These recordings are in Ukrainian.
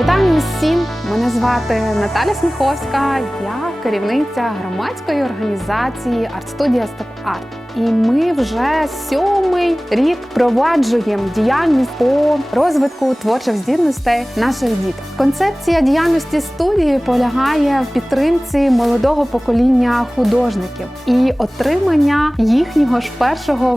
Вітаю всім! Мене звати Наталя Сміховська. Я керівниця громадської організації Артстудія Степ Арт. І ми вже сьомий рік проваджуємо діяльність по розвитку творчих здібностей наших діток. Концепція діяльності студії полягає в підтримці молодого покоління художників і отримання їхнього ж першого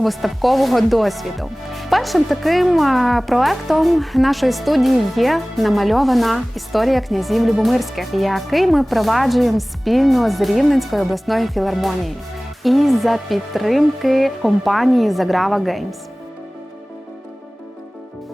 виставкового досвіду. Першим таким е, проектом нашої студії є намальована історія князів Любомирських, який ми проваджуємо спільно з Рівненською обласною філармонією і за підтримки компанії Заграва Games.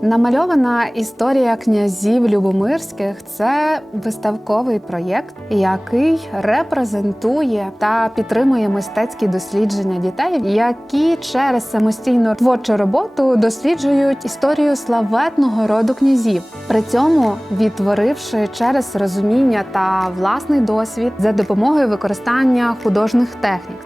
Намальована історія князів Любомирських це виставковий проєкт, який репрезентує та підтримує мистецькі дослідження дітей, які через самостійну творчу роботу досліджують історію славетного роду князів, при цьому відтворивши через розуміння та власний досвід за допомогою використання художніх технік: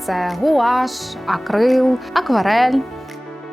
це гуаш, акрил, акварель.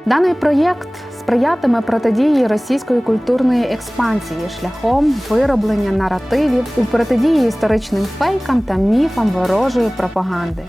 Даний проєкт сприятиме протидії російської культурної експансії шляхом вироблення наративів у протидії історичним фейкам та міфам ворожої пропаганди.